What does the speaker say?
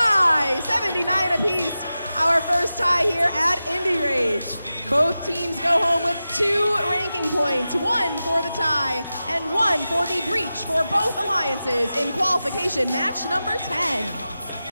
Thanks.